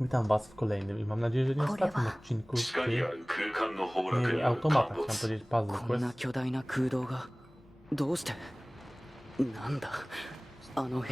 Witam Was w kolejnym i mam nadzieję, że nie ostatnim odcinku z tych automatach, chciałem powiedzieć Puzzle Quest.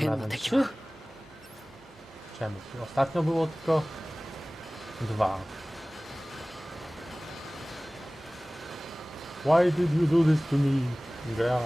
Razem trzy? Czemu? Ostatnio było tylko dwa. Why did you do this to me? Gra.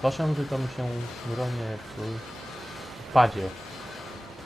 Proszę, żeby to mi się bronie w padzie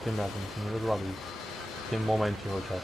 tym razem się nie rozładuj. W tym momencie chociaż.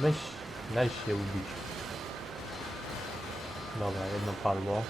Weź, daj się ubić. Dobra, jedno padło.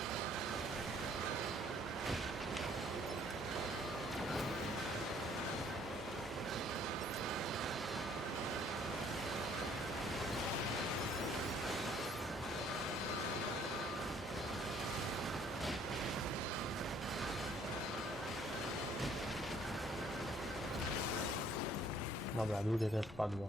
Dobra, drugie też padło.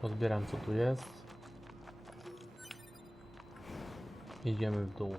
Pozbieram co tu jest. Idziemy w dół.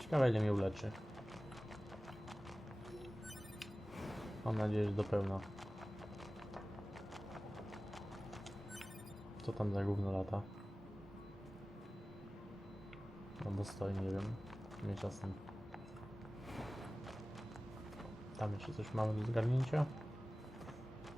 Ciekawe ile mnie uleczy. Mam nadzieję, że do pełna. Co tam za gówno lata? No bo stoi, nie wiem Mniejsza z tym. Tam jeszcze coś mamy do zgarnięcia.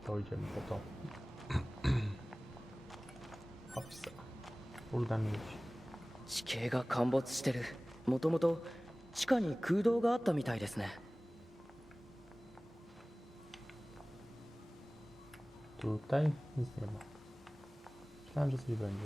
To idziemy po to. Hopsa. Uda mieć. 地形が陥没してるもともと地下に空洞があったみたいですね Tutaj nic nie ma. Myślałem, że coś będzie.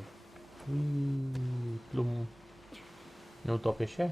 Uii, plum. Nie utopię się?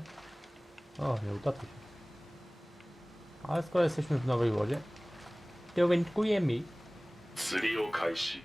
O, nie utopię się. Ale skoro jesteśmy w nowej wodzie, to wędkujemy. 釣りを開始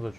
Rzuć.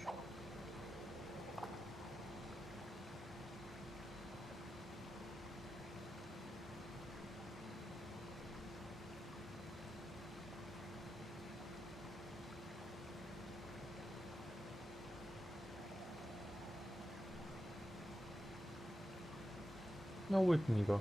No łyknij go.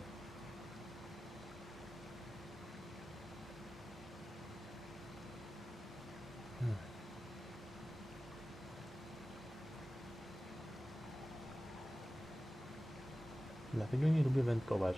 Dlatego nie lubię wędkować.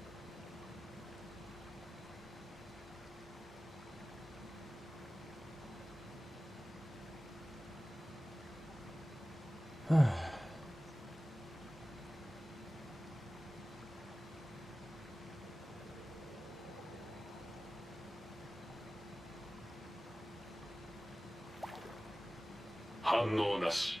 反応なし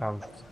Tam rzucę.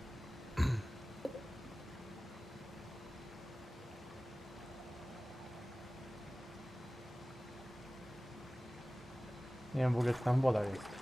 Nie wiem w ogóle czy tam woda jest.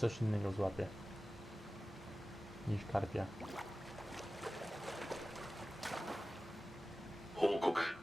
coś innego złapie niż karpia. Hokok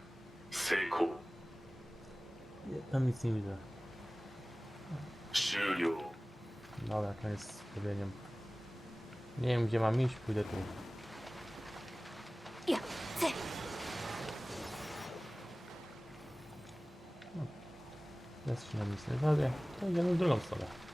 Ja tam nic nie widzę. Dobra, koniec z łowieniem. Nie wiem gdzie mam iść, pójdę tu. No. Ja się na nic nie bawię, to idziemy w drugą stronę.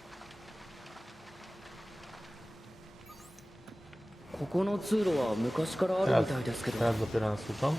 ここの通路は昔からある Teraz, みたいですけど teraz dopiero nas uczą.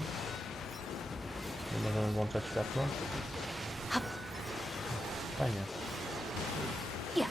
Nie możemy włączać światła. Fajnie. いや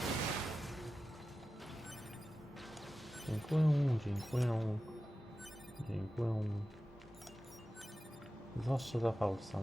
Dziękuję, dziękuję. Dziękuję. Zwłaszcza za Faustem.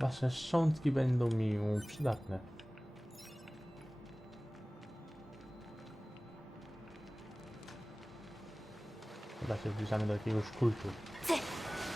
Wasze szczątki będą mi przydatne. Chyba się zbliżamy do jakiegoś kultu.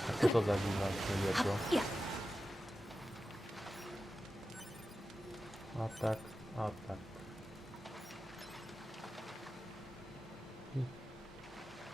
A co to za dziwne światło? A tak, a tak.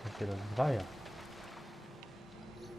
To się rozdwaja.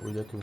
Pójdę tu.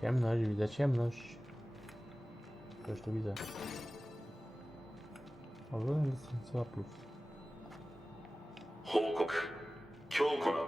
Ciemność, widzę ciemność. Coś tu widzę. O, co plus.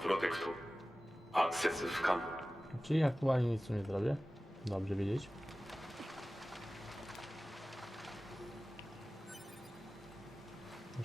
Outro tekstu. Access w kam. Czyli aktualnie nic tu nie zrobię. Dobrze wiedzieć.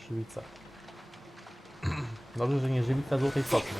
Żywica. Dobrze, że nie żywica złotej sosny.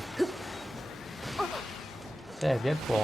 Te, wiertło.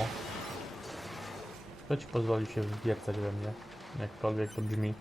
Kto ci pozwolił się wwiercać we mnie? Jakkolwiek to brzmi.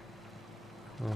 No,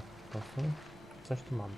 Coś tu mam.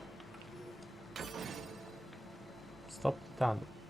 Stop titanu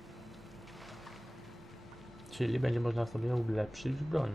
czyli będzie można sobie ulepszyć broń.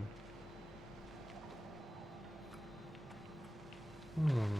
Hmm.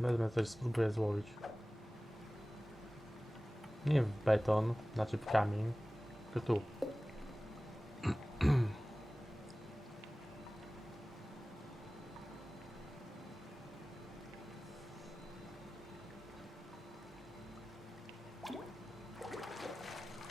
Wezmę coś, spróbuję złowić. Nie w beton, znaczy w kamień, tylko tu.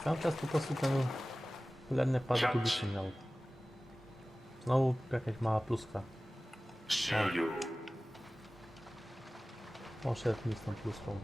Cały czas po prostu ten lenny pad tu miał. Znowu jakaś mała pluska. 終了 Poszedł mi z tą pluską.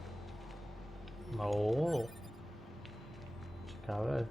No. Ciekawe.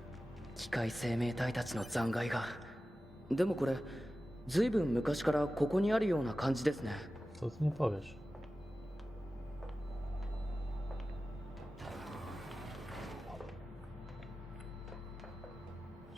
機械生命体たちの残骸がでもこれずいぶん昔からここにあるような感じですね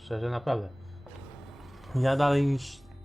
Szczerze, naprawdę. Ja dalej.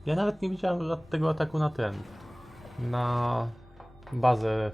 Ja nawet nie widziałem at- tego ataku na ten. Na bazę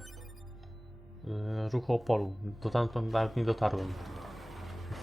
y, ruchu oporu. Do tamtąd nawet nie dotarłem.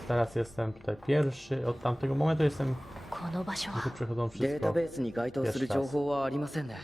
Teraz jestem tutaj pierwszy. Od tamtego momentu jestem. この場所 Tu は przechodzą デー wszystko. タベースに該当する情報はありませんね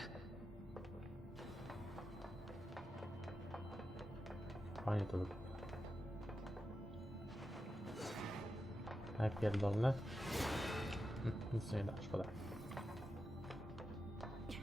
Nic nie da, szkoda.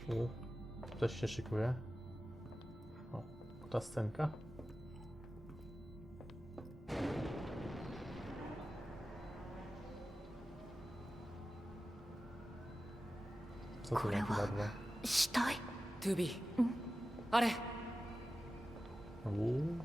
U, coś się szykuje. O, ta scenka. Co to za これは gadło? 死体トゥービーあれ Uuu,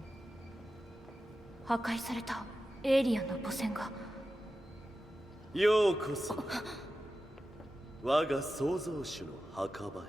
破壊されたエイリアンの母船がようこそ我が創造主の墓場へ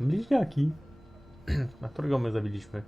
bliźniaki? Na którego my zabiliśmy?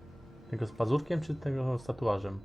Tego z pazurkiem, czy tego z tatuażem?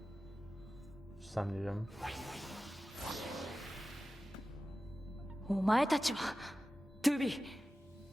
Sam nie wiem. お前たちはトゥービー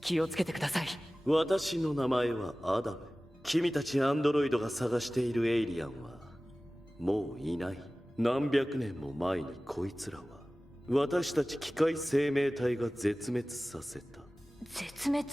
気をつけてください私の名前はアダム君たちアンドロイドが探しているエイリアンはもういない何百年も前にこいつらは私たち機械生命体が絶滅させた。絶滅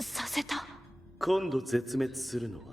させた？今度絶滅するのは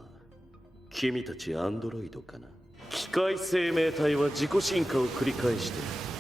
君たちアンドロイドかな？機械生命体は自己進化を繰り返して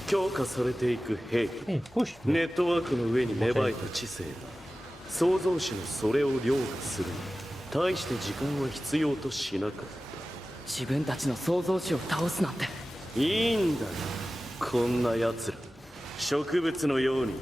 強化されていく兵器!ネットワークの上に芽生えた知性だ。創造主のそれを凌駕する。に大して時間は必要としなかっ自分たちの創造主を倒すなんて。たいいんだよこんな奴ら植物のように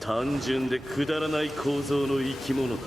単純でくだらない構造の生き物だ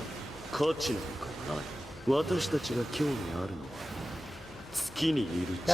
価値なんか。ない私たちが興味あるのは月にいる人。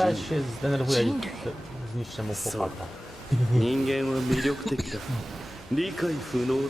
zniszczę mu chłopaka. 人間は魅力的だ。理解不能だよ。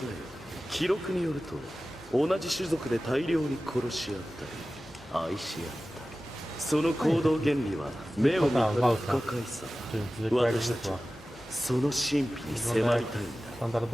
記録によると同じ種族で大量に殺し合ったり愛し合ったり。その行動原理は目を見張る不可解さ。私たち.はその神秘に迫りたいんだ,だ,だ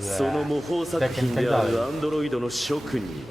その模倣作品であるアンドロイドの職に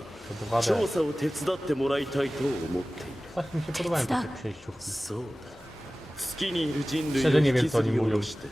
は調査を手伝ってもらいたいと思っている。手伝そうだ。月にいる人類を引きずり下ろして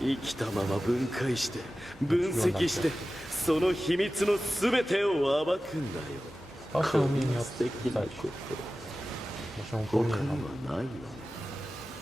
生きたまま分解して分析してその秘密のすべてを暴くんだよ。神秘によってきないこと他にはないよ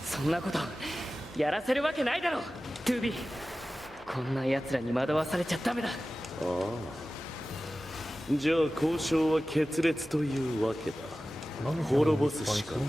そんなこと。やらせるわけないだろトゥービーこんな奴らに惑わされちゃダメだああじゃあ交渉は決裂というわけだ滅ぼすしか.ない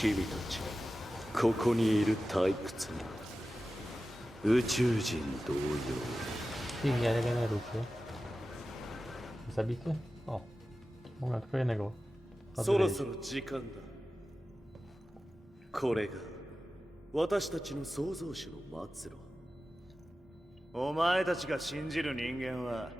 君たちここにいる退屈な宇宙人同様 Ty nie regeneruj się. Zabity? O. Mogę tylko jednego. そろ.そろ時間だこれが私たちの創造主の末路。お前たちが信じる人間は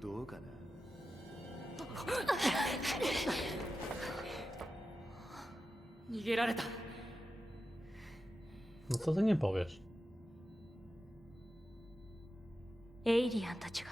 どうかな？逃げられた。No co ty nie powiesz? エイリアンたちが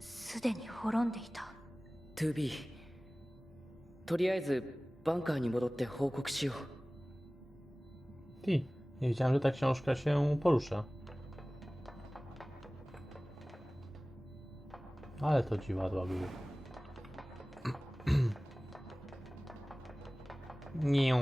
すでに滅んでいた。トゥービーとりあえずバンカーに戻って報告しよう Ty, nie wiedziałem, że ta książka się porusza. Ale to dziwadła były. Nie.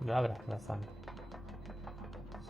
Dobra, wracamy.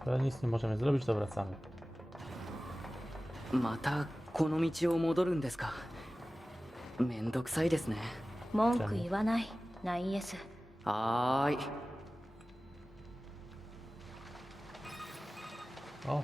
Skoro nic nie możemy zrobić, to wracamy. またこの道を戻るんですかめんどくさいですね 文句言わない。ナイエスはーい。O,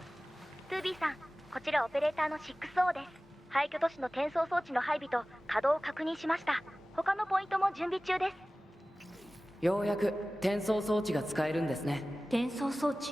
トゥービーさんこちらオペレーターの 6O です。廃墟都市の転送装置の配備と稼働を確認しました。他のポイントも準備中です。ようやく転送装置が使えるんですね。転送装置？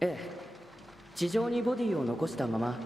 ええ。地上にボディを残したまま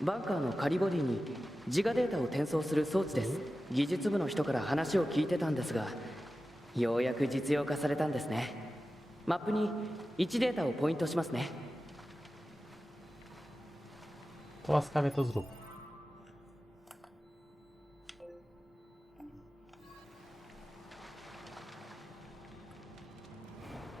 バンカーの仮ボディに自我データを転送する装置です技術部の人から話を聞いてたんですがようやく実用化されたんですねマップに位置データをポイントしますね to łaskawie to zrób.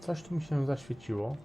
Coś tu mi się zaświeciło.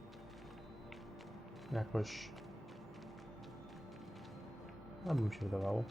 jakoś. No by mi się wydawało.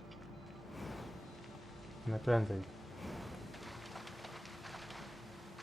Najprędzej.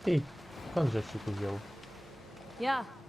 I pan żeś się tu wziął?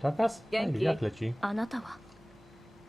Zakaz? Ej, jak leci?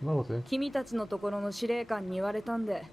No ty. 君たちのところの司令官に言われたんで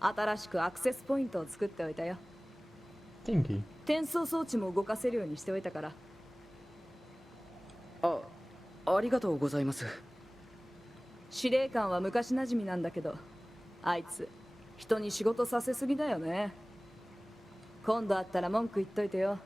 新しくアクセスポイントを作っておいたよ天気転送装置も動かせるようにしておいたからあありがとうございます司令官は昔なじみなんだけどあいつ人に仕事させすぎだよね。今度会ったら文句言っといてよ。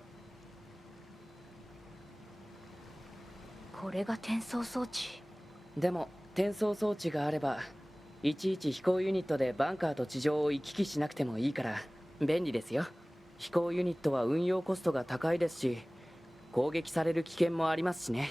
これが転送装置？でも転送装置があればいちいち飛行ユニットでバンカーと地上を行き来しなくてもいいから便利ですよ。飛行ユニットは運用コストが高いですし攻撃される危険もありますしね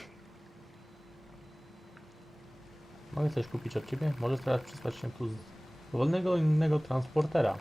Mogę coś kupić od ciebie? Możesz teraz przysłać się tu z wolnego innego transportera.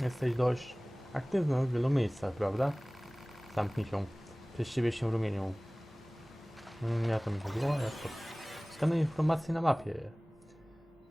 Jesteś dość aktywny w wielu miejscach, prawda? Zamknij się. Przez ciebie się rumienią. Mm, Ja to mi chodziło, ja to... Skanuj informacje na mapie.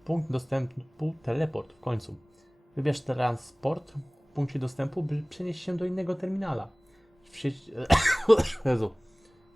Punkt dostępu, teleport w końcu. Wybierz transport w punkcie dostępu, by przenieść się do innego terminala. W sieci... Jezu.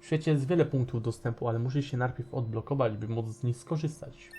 W świecie jest wiele punktów dostępu, ale musisz się najpierw odblokować, by móc z nich skorzystać.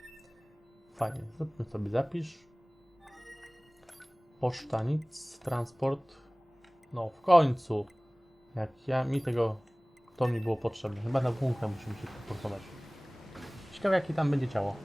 Fajnie, zróbmy sobie zapisz. Poczta nic, transport. No w końcu. Jak ja mi tego to mi było potrzebne. Chyba na punktę musimy się transportować. Ciekawe jakie tam będzie ciało.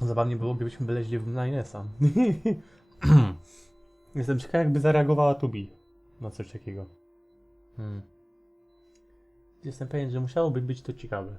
Zabawnie było, gdybyśmy wyleźli w Ninesa. Jestem ciekaw jakby zareagowała Tubi na coś takiego. Hmm. Jestem pewien, że musiałoby być to ciekawe.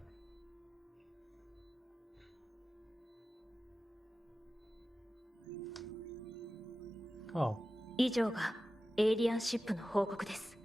O, 以上がエイリアンシップの報告です。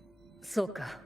そうか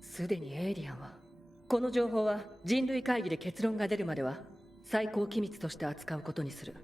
すでにエイリアンは。この情報は人類会議で結論が出るまでは最高機密として扱うことにする。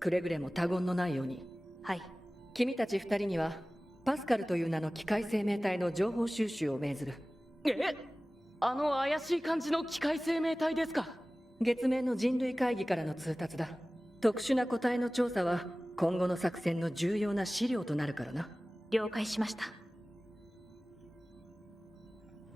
くれぐれも他言のないように。はい。君たち二人にはパスカルという名の機械生命体の情報収集を命ずる。え？あの怪しい感じの機械生命体ですか月面の人類会議からの通達だ特殊な個体の調査は今後の作戦の重要な資料となるからな了解しました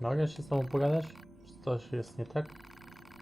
Mogę się z tobą pogadać? Czy coś jest nie tak?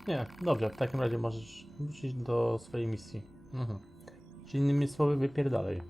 Nie, dobrze, w takim razie możesz wrócić do swojej misji. Mhm. Czyli innymi słowy, wypierdalaj.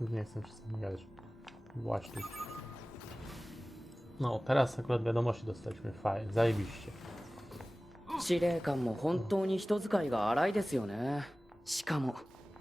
Nie, Nie chcę się z tobą gadać. Właśnie. No, teraz akurat wiadomości dostaliśmy. Fajnie, zajebiście. 司令官も本当に人使いが荒いですよねしかも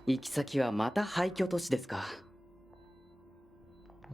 行き先はまた廃墟都市ですか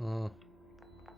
Mm.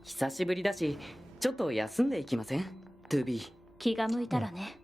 久しぶりだしちょっと休んでいきません ?2B 気が向いたらね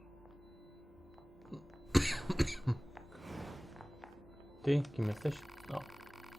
Ty, kim jesteś? No.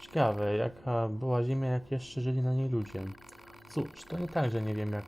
Ciekawe, jaka była Ziemia, jak jeszcze żyli na niej ludzie. Cóż, to nie tak, że nie wiem, jak,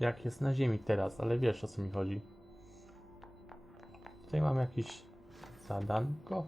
jak jest na Ziemi teraz, ale wiesz o co mi chodzi. Tutaj mam jakieś zadanko.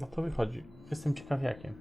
No to wychodzi. Jestem ciekaw jakie.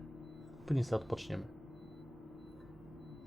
Później sobie odpoczniemy.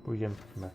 Pójdziemy w filmie.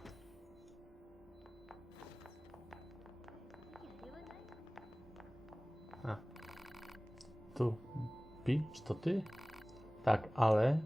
A. Tu. Pi? Czy to ty? Tak, ale...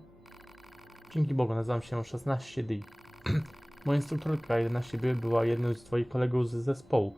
Dzięki Bogu, nazywam się 16D. Moja instruktorka 11B była jednym z twoich kolegów z zespołu,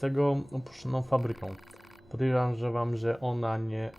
takiego opuszczoną fabryką. Podejrzewam, że wam, że ona nie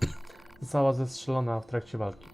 została zestrzelona w trakcie walki.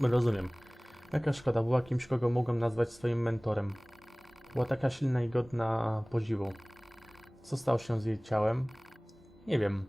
Rozumiem. Jaka szkoda, była kimś, kogo mogłem nazwać swoim mentorem. Była taka silna i godna podziwu. Co stało się z jej ciałem? Nie wiem.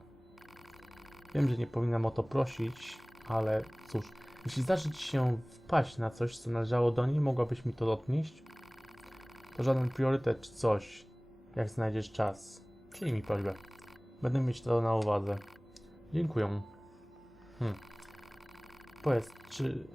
Wiem, że nie powinnam o to prosić, ale cóż, jeśli zdarzy ci się wpaść na coś, co należało do niej, mogłabyś mi to odnieść? To żaden priorytet czy coś, jak znajdziesz czas. Przyjmij mi prośbę. Będę mieć to na uwadze. Dziękuję. Hmm. Powiedz, czy...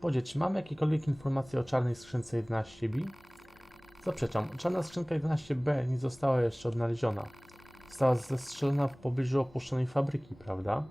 Powiedz, czy mamy jakiekolwiek informacje o czarnej skrzynce 11B? Zaprzeczam, czarna skrzynka 11B nie została jeszcze odnaleziona. Została zestrzelona w pobliżu opuszczonej fabryki, prawda?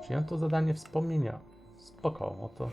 Przyjąłem to zadanie wspomnienia. Spoko, oto.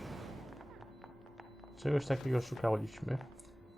Czegoś takiego szukaliśmy.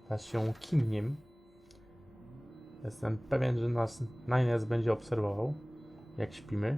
Teraz się kimniem. Jestem pewien, że nas Nines będzie obserwował, jak śpimy.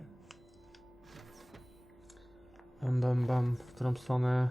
Bam, bam, bam. W którą stronę?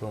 Tu.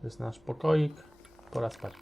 To jest nasz pokoik. Pora spać.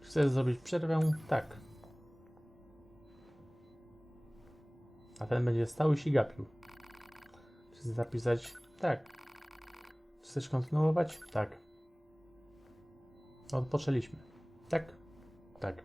Chcesz zrobić przerwę? Tak. A ten będzie stał i się gapił. Chcesz zapisać? Tak. Chcesz kontynuować? Tak. Odpoczęliśmy. Tak? Tak.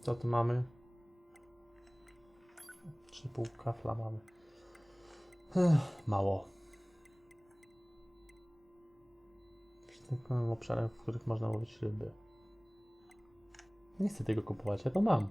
Co tu mamy? Trzy pół kafla mamy. Ech, mało. Przystępowałem obszarach, w których można łowić ryby. Nie chcę tego kupować, ja to mam.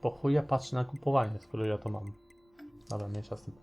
Po chuj ja patrzę na kupowanie, skoro ja to mam. Dobra, mniejsza z tym.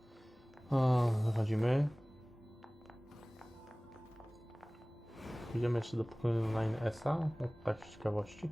O, wychodzimy. Pójdziemy jeszcze do pokoju 9S-a, o, tak z ciekawości.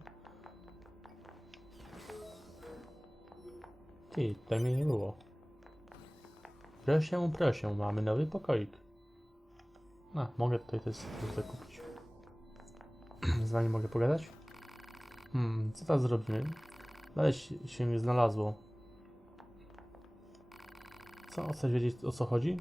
Ty, tutaj mnie nie było. Proszę, proszę, mamy nowy pokoik. A, mogę tutaj też coś kupić. Z mogę pogadać? Hmm, co teraz zrobimy? Dalej się- nie znalazło. Co, chcesz wiedzieć o co chodzi?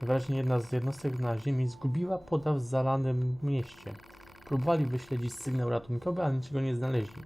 Wyraźnie jedna z jednostek na ziemi zgubiła poda w zalanym mieście. Próbowali wyśledzić sygnał ratunkowy, ale niczego nie znaleźli.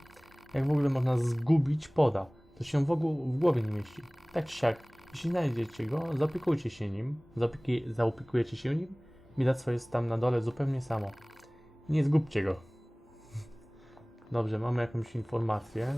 Jak w ogóle można zgubić poda? To się w, ogóle, w głowie nie mieści. Tak siak, jeśli znajdziecie go, zaopiekujcie się nim. Zaopieki, zaopiekujecie się nim. Widactwo jest tam na dole zupełnie samo. Nie zgubcie go. Dobrze, mamy jakąś informację.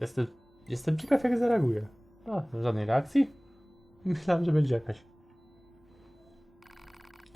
Jestem, jestem ciekaw jak zareaguje. A, żadnej reakcji? Myślałem, że będzie jakaś.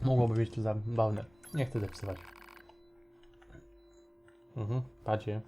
Mogłoby być to zabawne. Nie chcę zepsuwać. Mhm, padzie.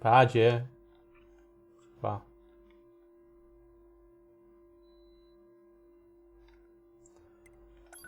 Padzie. Pa.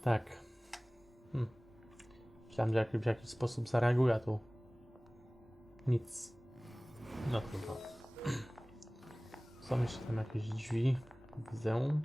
Tak. Hmm. Myślałem, że jak- w jakiś sposób zareaguje, tu nic. No trudno. Są jeszcze tam jakieś drzwi. Widzę.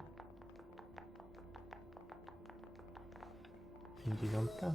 Dziewiątka.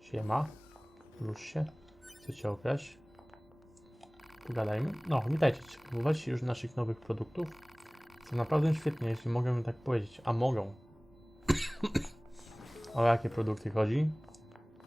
Siema. Rusz się. Chcecie ograć? Pogadajmy. No, witajcie. Czy próbowaliście już naszych nowych produktów? Są naprawdę świetnie, jeśli mogę tak powiedzieć. A mogą. O jakie produkty chodzi?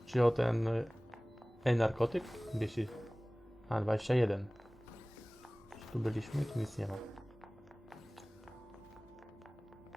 Czy o ten y, e-narkotyk? 200... A, 21. Czy tu byliśmy? Tu nic nie ma.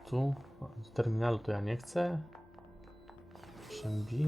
Tu? Z terminalu to ja nie chcę. Szymbi.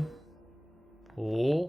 O.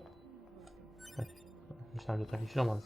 Myślałem, że to jakiś romans.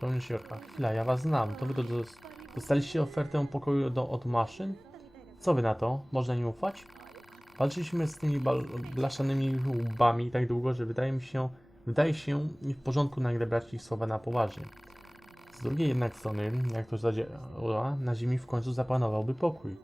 Pełny siorka. Chwila, ja was znam. To wy to dos- dostaliście ofertę pokoju do, od maszyn? Co wy na to? Można im ufać? Walczyliśmy z tymi blaszanymi łbami tak długo, że wydaje mi się, wydaje się w porządku nagle brać ich słowa na poważnie. Z drugiej jednak strony, jak to zadziała, na ziemi w końcu zapanowałby pokój.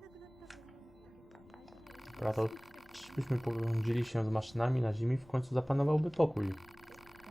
Dobra, to czyżbyśmy pogodzili się z maszynami na ziemi, w końcu zapanowałby pokój.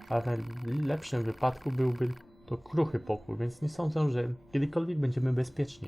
Ale w najlepszym wypadku byłby to kruchy pokój, więc nie sądzę, że kiedykolwiek będziemy bezpieczni.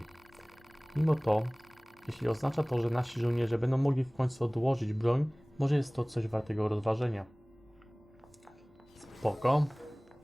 Mimo to, jeśli oznacza to, że nasi żołnierze będą mogli w końcu odłożyć broń, może jest to coś wartego rozważenia. Spoko.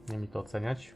Nie mi to oceniać.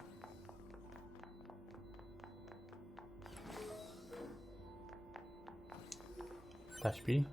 Ta śpi.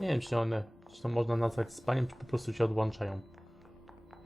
Nie wiem, czy one, czy to można nazwać spaniem, czy po prostu się odłączają.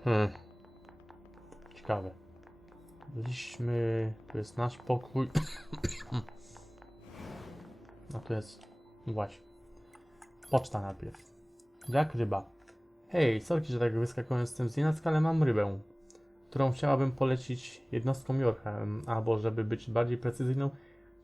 Hmm. Ciekawe. Byliśmy... Tu jest nasz pokój. A tu jest... Właśnie. Poczta najpierw. Jak ryba. Hej, sorki, że tak wyskakuję z tym z ale mam rybę, którą chciałabym polecić jednostkom Jorka, albo żeby być bardziej precyzyjną,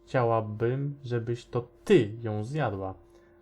chciałabym, żebyś to ty ją zjadła.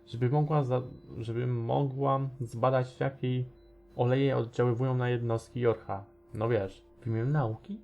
Żeby mogła, za, żeby mogła zbadać, jakie oleje oddziaływują na jednostki Jorka. No wiesz, w imię nauki?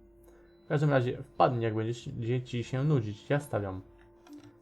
W każdym razie wpadnie, jak będziesz dzieci się nudzić. Ja stawiam.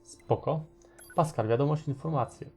Spoko. Pascal, wiadomość, informacje.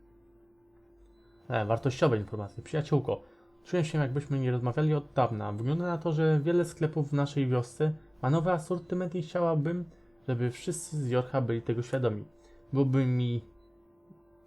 E, wartościowe informacje. Przyjaciółko, czuję się jakbyśmy nie rozmawiali od dawna. Wygląda na to, że wiele sklepów w naszej wiosce ma nowy asortyment i chciałabym, żeby wszyscy z Jorka byli tego świadomi. Byłoby mi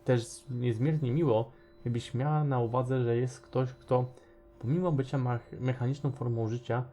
też niezmiernie miło, gdybyś miała na uwadze, że jest ktoś, kto pomimo bycia mechaniczną formą życia,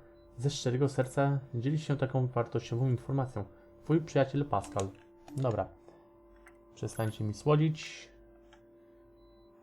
ze szczerego serca dzieli się taką wartościową informacją. Twój przyjaciel Pascal. Dobra. Przestańcie mi słodzić.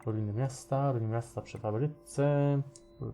Ruiny miasta, ruiny miasta przy fabryce,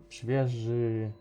przy wieży.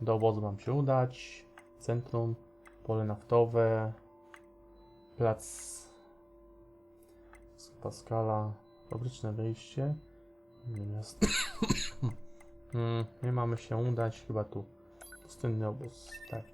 Do obozu mam się udać. Centrum, pole naftowe, plac Pascala, fabryczne wejście. Miasta. Hmm, nie mamy się udać chyba tu. Pustynny obóz, tak.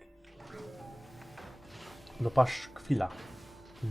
Do Paszkwila.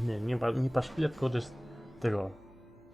Nie, nie, nie Paszkwila, tylko też tego.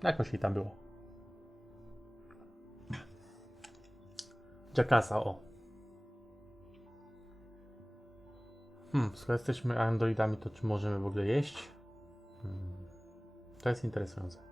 Jakoś jej tam było. Jackasa, o. Hmm, skoro jesteśmy androidami, to czy możemy w ogóle jeść? Hmm. To jest interesujące.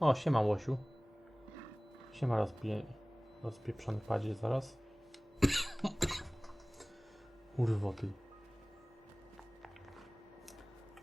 O, siema Łosiu. Siema rozpie... rozpieprzony padzie zaraz. Urwoty.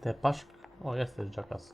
Te paszk... O, jest też Jackass.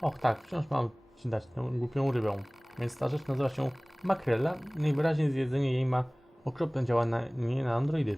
Och tak, wciąż mam ci dać tę głupią rybę. Więc ta rzecz nazywa się makrela. Najwyraźniej zjedzenie jej ma okropne działanie na androidy.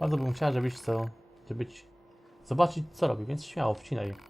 Bardzo bym chciała, żebyś co... żebyś... zobaczyć co robi, więc śmiało, wcinaj.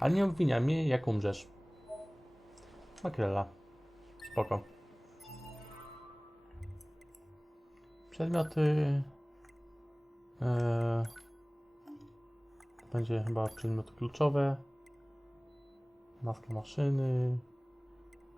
Ale nie obwinia mnie, jak umrzesz. Makrela. Spoko. Przedmioty... Eee, będzie chyba przedmioty kluczowe. Maska maszyny.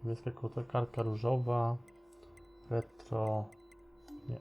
Niebieska kartka różowa. Retro. Nie.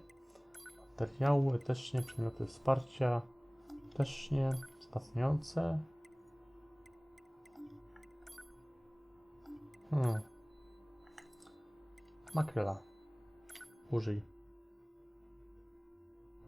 Materiały też nie. Przedmioty wsparcia też nie. Wzmacniające. Hmm. Makrela. Użyj.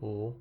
U.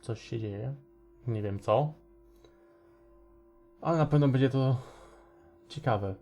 Coś się dzieje. Nie wiem co. Ale na pewno będzie to ciekawe.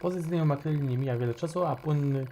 Po zjedzeniu makreli nie mija wiele czasu, a płynny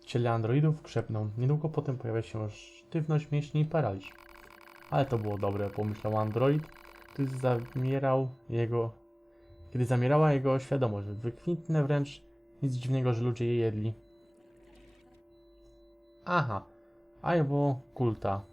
w ciele androidów krzepną. Niedługo potem pojawia się sztywność mięśni i paraliż. Ale to było dobre, pomyślał android, gdy zamierał jego... Kiedy zamierała jego świadomość. Wykwintne wręcz, nic dziwnego, że ludzie je jedli. Aha, albo kulta.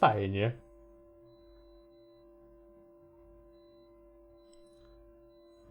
Fajnie.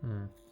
Hmm.